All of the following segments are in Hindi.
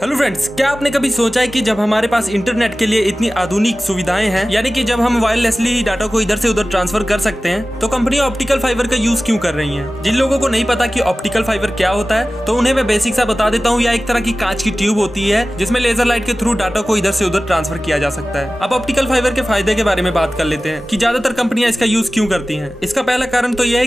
हेलो फ्रेंड्स क्या आपने कभी सोचा है कि जब हमारे पास इंटरनेट के लिए इतनी आधुनिक सुविधाएँ हैं, यानी कि जब हम वायरलेसली डाटा को इधर से उधर ट्रांसफ़र कर सकते हैं तो कंपनियाँ ऑप्टिकल फाइबर का यूज़ क्यों कर रही हैं? जिन लोगों को नहीं पता कि ऑप्टिकल फाइबर क्या होता है तो उन्हें मैं बेसिक सा बता देता हूँ, या एक तरह की कांच की ट्यूब होती है, जिसमें लेजर लाइट के थ्रू डाटा को इधर से उधर ट्रांसफ़र किया जा सकता है। अब ऑप्टिकल फाइबर के फ़ायदे के बारे में बात कर लेते हैं की ज़्यादातर कंपनियाँ इसका यूज़ क्यों करती है। इसका पहला कारण तो यह है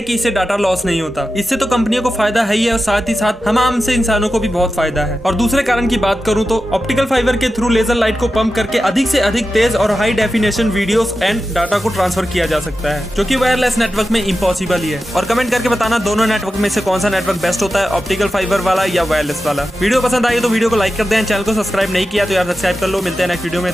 की इससे डाटा लॉस नहीं होता। इससे तो कंपनियों को फ़ायदा है ही है, और साथ ही साथ हम आम से इंसानों को भी बहुत फ़ायदा है। और दूसरे कारण की बात करूँ तो ऑप्टिकल फाइबर के थ्रू लेजर लाइट को पंप करके अधिक से अधिक तेज और high definition videos and data को ट्रांसफ़र किया जा सकता है, जो कि वायरलेस नेटवर्क में इम्पॉसिबल ही है। और कमेंट करके बताना दोनों नेटवर्क में से कौन सा नेटवर्क बेस्ट होता है ऑप्टिकल फाइबर वाला या वायरलेस वाला। वीडियो पसंद आई तो वीडियो को लाइक कर दे चैनल को सब्सक्राइब नहीं किया तो यार सब्सक्राइब कर लो। मिलते हैं नेक्स्ट वीडियो में।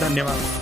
धन्यवाद।